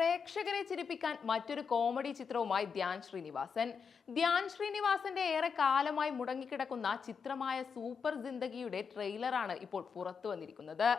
പ്രേക്ഷകരെ ചിരിപ്പിക്കാൻ മറ്റൊരു കോമഡി ചിത്രവുമായി ധ്യാൻ ശ്രീനിവാസൻ. ധ്യാൻ ശ്രീനിവാസന്റെ ഏറെ കാലമായി മുടങ്ങിക്കിടക്കുന്ന ചിത്രമായ സൂപ്പർ ജിന്ദഗിയുടെ ട്രെയിലറാണ് ഇപ്പോൾ പുറത്തു വന്നിരിക്കുന്നത്.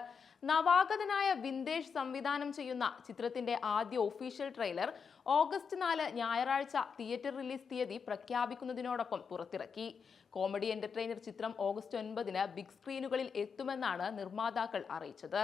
നവാഗതനായ വിന്ദേഷ് സംവിധാനം ചെയ്യുന്ന ചിത്രത്തിന്റെ ആദ്യ ഒഫീഷ്യൽ ട്രെയിലർ ഓഗസ്റ്റ് നാല് ഞായറാഴ്ച തിയേറ്റർ റിലീസ് തീയതി പ്രഖ്യാപിക്കുന്നതിനോടൊപ്പം പുറത്തിറക്കി. കോമഡി എന്റർടൈനർ ചിത്രം ഓഗസ്റ്റ് ഒൻപതിന് ബിഗ് സ്ക്രീനുകളിൽ എത്തുമെന്നാണ് നിർമ്മാതാക്കൾ അറിയിച്ചത്.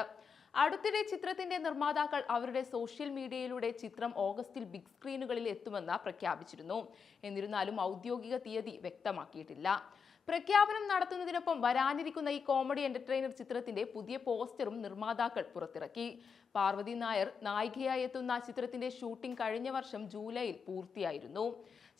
അടുത്തിടെ ചിത്രത്തിന്റെ നിർമ്മാതാക്കൾ അവരുടെ സോഷ്യൽ മീഡിയയിലൂടെ ചിത്രം ഓഗസ്റ്റിൽ ബിഗ് സ്ക്രീനുകളിൽ എത്തുമെന്ന് പ്രഖ്യാപിച്ചിരുന്നു. എന്നിരുന്നാലും ഔദ്യോഗിക തീയതി വ്യക്തമാക്കിയിട്ടില്ല. പ്രഖ്യാപനം നടത്തുന്നതിനൊപ്പം വരാനിരിക്കുന്ന ഈ കോമഡി എന്റർടൈനർ ചിത്രത്തിന്റെ പുതിയ പോസ്റ്ററും നിർമ്മാതാക്കൾ പുറത്തിറക്കി. പാർവതി നായർ നായികയായി എത്തുന്ന ചിത്രത്തിന്റെ ഷൂട്ടിംഗ് കഴിഞ്ഞ വർഷം ജൂലൈയിൽ പൂർത്തിയായിരുന്നു.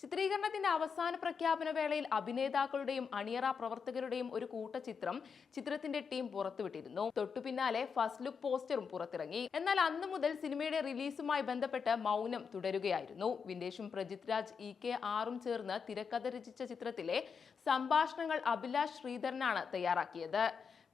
ചിത്രീകരണത്തിന്റെ അവസാന പ്രഖ്യാപന വേളയിൽ അഭിനേതാക്കളുടെയും അണിയറ പ്രവർത്തകരുടെയും ഒരു കൂട്ടചിത്രം ചിത്രത്തിന്റെ ടീം പുറത്തുവിട്ടിരുന്നു. തൊട്ടു പിന്നാലെ ഫസ്റ്റ് ലുക്ക് പോസ്റ്ററും പുറത്തിറങ്ങി. എന്നാൽ അന്ന് മുതൽ സിനിമയുടെ റിലീസുമായി ബന്ധപ്പെട്ട് മൗനം തുടരുകയായിരുന്നു. വിന്ദേശും പ്രജിത് രാജ് ഇ കെ ആറും ചേർന്ന് തിരക്കഥ രചിച്ച ചിത്രത്തിലെ സംഭാഷണങ്ങൾ അഭിലാഷ് ശ്രീധരനാണ് തയ്യാറാക്കിയത്.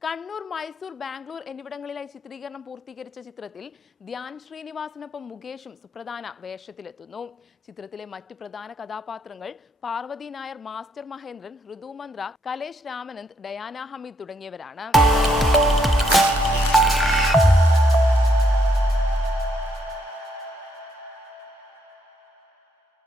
കണ്ണൂർ മൈസൂർ ബാംഗ്ലൂർ എന്നിവിടങ്ങളിലായി ചിത്രീകരണം പൂർത്തീകരിച്ച ചിത്രത്തിൽ ധ്യാൻ ശ്രീനിവാസിനൊപ്പം മുകേഷും സുപ്രധാന വേഷത്തിലെത്തുന്നു. ചിത്രത്തിലെ മറ്റു പ്രധാന കഥാപാത്രങ്ങൾ പാർവതി നായർ മാസ്റ്റർ മഹേന്ദ്രൻ ഋതുമന്ത്ര കലേഷ് രാമനന്ദ് ഡയാന ഹമീദ് തുടങ്ങിയവരാണ്.